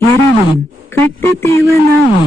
ಎರಡು ಕಟ್ಟತೇವ ನಾವು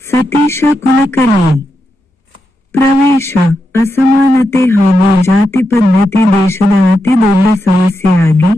ಸತೀಶ ಕುಲಕರ್ಣಿ, ಪ್ರವೇಶ, ಅಸಮಾನತೆ ಹಾಗೂ ಜಾತಿ ಪದ್ಧತಿ ದೇಶದ ಅತಿ ದೊಡ್ಡ ಸಮಸ್ಯೆಯಾಗಿ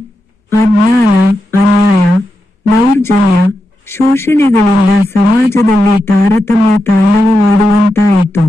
ಅನ್ಯಾಯ ಅನ್ಯಾಯ, ದೌರ್ಜನ್ಯ, ಶೋಷಣೆಗಳಿಂದ ಸಮಾಜದಲ್ಲಿ ತಾರತಮ್ಯ ತಾಂಡವವಾಡುವಂತಾಯಿತು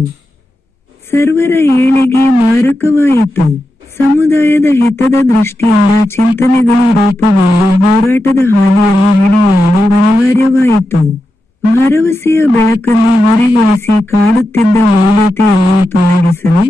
ಸರ್ವರ ಏಳಿಗೆ ಮಾರಕವಾಯಿತು. ಸಮುದಾಯದ ಹಿತದ ದೃಷ್ಟಿಯಿಂದ ಚಿಂತನೆಗಳ ರೂಪುಗೊಂಡು ಹೋರಾಟದ ಹಾದಿಯಲ್ಲಿ ಹಿಡಿಯುವುದು ಅನಿವಾರ್ಯವಾಯಿತು. ಭರವಸೆಯ ಬೆಳಕನ್ನು ಹೊರಗೊಳಿಸಿ ಕಾಡುತ್ತಿದ್ದ ಮೌಲ್ಯತೆಯನ್ನು ತೊಲಗಿಸಲು,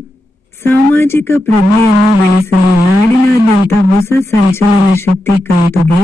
ಸಾಮಾಜಿಕ ಪ್ರಜ್ಞೆಯನ್ನು ಬೆಳೆಸಲು ನಾಡಿನಾದ್ಯಂತ ಹೊಸ ಸಂಚಲನ ಶಕ್ತಿ ಕೈತೊಗೆ,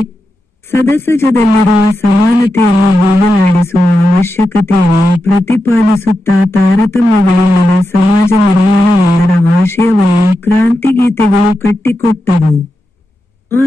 ಸದಸಜದಲ್ಲಿರುವ ಸಮಾನತೆಯನ್ನು ಹೋಗಲಾಡಿಸುವ ಅವಶ್ಯಕತೆಯನ್ನು ಪ್ರತಿಪಾದಿಸುತ್ತಾ ತಾರತಮ್ಯಗಳಿಲ್ಲದ ಸಮಾಜ ನಿರ್ಮಾಣವೆಂದರ ಆಶಯವನ್ನು ಕ್ರಾಂತಿಗೀತೆಗಳು ಕಟ್ಟಿಕೊಟ್ಟವು.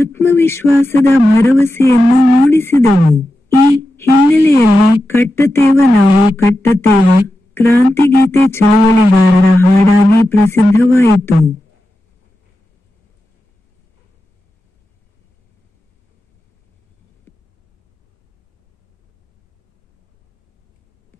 ಆತ್ಮವಿಶ್ವಾಸದ ಭರವಸೆಯನ್ನು ಮೂಡಿಸಿದವು. ಈ ಹಿನ್ನೆಲೆಯಲ್ಲಿ ಕಟ್ಟತೇವ ನಾವು ಕಟ್ಟತೇವ. ಕ್ರಾಂತಿಗೀತೆ ಚಳವಳಿಗಾರರ ಹಾಡಾಗಿ ಪ್ರಸಿದ್ಧವಾಯಿತು.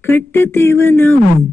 ಕಟ್ಟತೇವ ನಾವು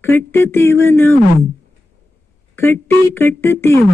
ಕಟ್ಟತೇವ ನಾವು ಕಟ್ಟಿ ಕಟ್ಟತೇವ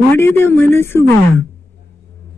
ಒಡೆದ ಮನಸ್ಸುಗಳ?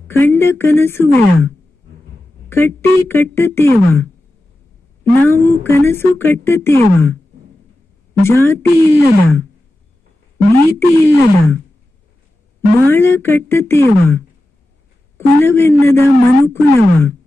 ಕಂಡ ಕನಸುಗಳ? ಕಟ್ಟಿ ಕಟ್ಟತೇವ ನಾವು ಕನಸು ಕಟ್ಟತೇವ ಜಾತಿ ಇಲ್ಲದ? ಭೀತಿ ಇಲ್ಲದ? ಬಾಳ ಕಟ್ಟತೇವ ಕುಲವೆನ್ನದ ಮನುಕುಲವ?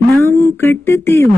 ನಾವು ಕಟ್ಟತೇವ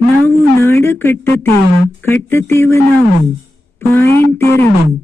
ನಾವು ನಾಡ ಕಟ್ಟತೇವ ಕಟ್ಟತೇವ ನಾವು. ಪಾಯಿಂಟ್ ಎರಡು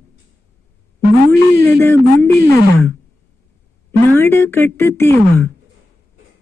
ಗೂಳಿಲ್ಲದ ಗುಂಡಿಲ್ಲದ. ನಾಡ ಕಟ್ಟತೇವ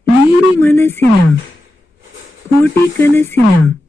ನೀರು ಮನಸ್ಸಿನ. ಕೋಟಿ ಕನಸಿನ.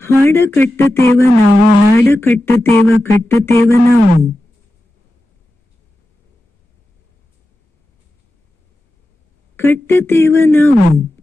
ಹಾಡ ಕಟ್ಟತೇವ ನಾವು, ನಾಡ ಕಟ್ಟತೇವ ಕಟ್ಟತೇವ ನಾವು. ಕಟ್ಟತೇವ ನಾವು.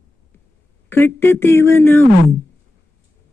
ಕಟ್ಟತೇವ ನಾವು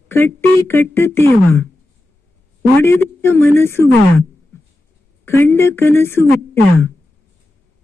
ಕಟ್ಟಿ ಕಟ್ಟತೇವ ಒಡೆದ ಮನಸ್ಸುಗಳ, ಕಂಡ ಕನಸುಗಳ,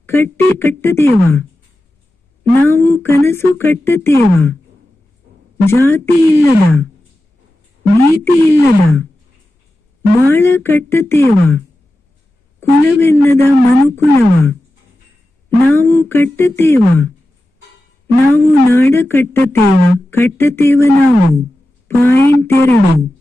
ಕಟ್ಟಿ ಕಟ್ಟದೇವ ನಾವು ಕನಸು ಕಟ್ಟತೇವ ಜಾತಿ ಇಲ್ಲದ, ನೀತಿ ಇಲ್ಲದ ಬಾಳ ಕಟ್ಟತೇವ ಕುಲವೆನ್ನದ ಮನುಕುಲವ, ನಾವು ಕಟ್ಟತೇವ ನಾವು ನಾಡ ಕಟ್ಟತೇವ ಕಟ್ಟತೇವ ನಾವು ಪಾಯಿಂಟ್ ಎರಡು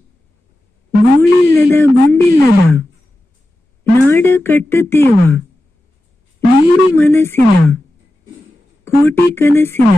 ಗೂಳಿಲ್ಲದ ಗುಂಡಿಲ್ಲದ, ನಾಡ ಕಟ್ಟತೇವ, ನೀರು ಮನಸ್ಸಿನ ಕೋಟಿ ಕನಸಿನ.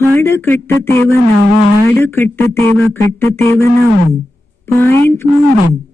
ಹಾಡ ಕಟ್ಟತೇವ ನಾವು, ನಾಡ ಕಟ್ಟತೇವ ಕಟ್ಟತೇವ ನಾವು ಪಾಯಿಂಟ್ ಮೂರು.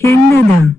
ಕೆಂಡದ.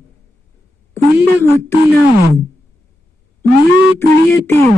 ಕುಲ್ಲ ಹೊತ್ತು ನಾವು. ನೀವು ತುಳಿಯತೇವ.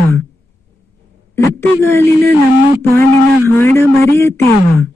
ರಕ್ತಗಾಲಿನ ನಮ್ಮ ಪಾಲಿನ ಹಾಡ ಮರೆಯತೇವ.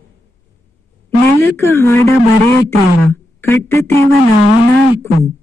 ನೆಲಕ ಹಾಡ ಬರೆಯತೇವ ಕಟ್ಟತೇವ ನಾವು ನಾಲ್ಕು.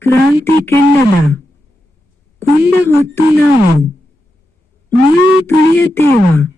ಕ್ರಾಂತಿ ಕೆಂಡದ. ಕುಲ್ಲ ಹೊತ್ತು ನಾವು. ನೀವು ತುಳಿಯತೇವ.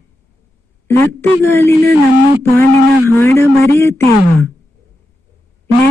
ರಕ್ತಗಾಲಿನ ನಮ್ಮ ಪಾಲಿನ ಹಾಡ ಬರೆಯತೇವ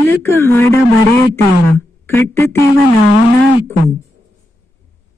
ನೆಲಕ ಹಾಡ ಬರೆಯತೇವ ಕಟ್ಟತೇವ ನಾವು ನಾಲ್ಕು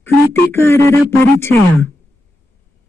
ಕೃತಿಕಾರರ ಪರಿಚಯ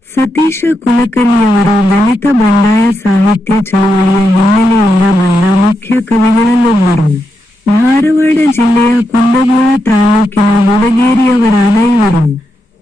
ಸತೀಶ ಕುಲಕರ್ಣಿಯವರು ದಲಿತ ಬಂಡಾಯ ಸಾಹಿತ್ಯ ಚಳವಳಿಯ ಹಿನ್ನೆಲೆಯಿಂದ ಬಂದ ಮುಖ್ಯ ಕವಿಗಳಲ್ಲೊಬ್ಬರು ಧಾರವಾಡ ಜಿಲ್ಲೆಯ ಕುಂದಗೋಳ ತಾಲೂಕಿನ ಗುಡಗೇರಿಯವರಾದ ಇವರು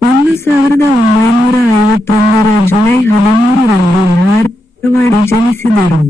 ಒಂದು ಸಾವಿರದ ಒಂಬೈನೂರ ಐವತ್ತೊಂದರ ಜುಲೈ ಹದಿಮೂರರಂದು ಧಾರವಾಡ ಜನಿಸಿದರು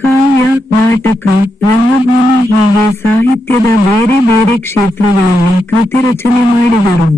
ಕಾವ್ಯ ನಾಟಕ, ರಂಗಭೂಮಿ ಹೀಗೆ ಸಾಹಿತ್ಯದ ಬೇರೆ ಬೇರೆ ಕ್ಷೇತ್ರಗಳಲ್ಲಿ ಕೃತಿ ರಚನೆ ಮಾಡಿದರು.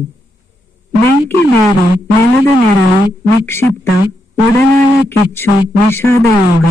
ಬೆಂಕಿ ಬೇರು ನೆಲದ ನೆರಳು ನಿಕ್ಷಿಪ್ತ ಒಡನಾಳ ಕಿಚ್ಚು, ವಿಷಾದ ಯೋಗ,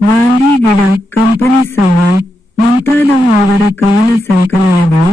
ಗಾಂಧಿ ಗಿಡ, ಕಂಪನಿ ಸವಾಲ್ ಮುಂತಾದವು ಅವರ ಕವನ ಸಂಕಲನಗಳು,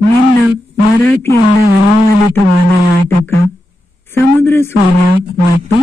ನಿನ್ನ ಮರಾಠಿಯಿಂದ ಅನುವಾದಿತವಾದ ನಾಟಕ, ಸಮುದ್ರ ಸೂರ್ಯ ಮತ್ತು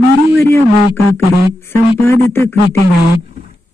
ಗುರುವರ್ಯ ಗೋಕಾಕರು ಸಂಪಾದಿತ ಕೃತಿಗಳು.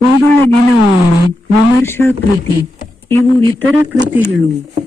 ಊರು ವಿಮರ್ಶಾ ಕೃತಿ ಇವು ಇತರ ಕೃತಿಗಳು.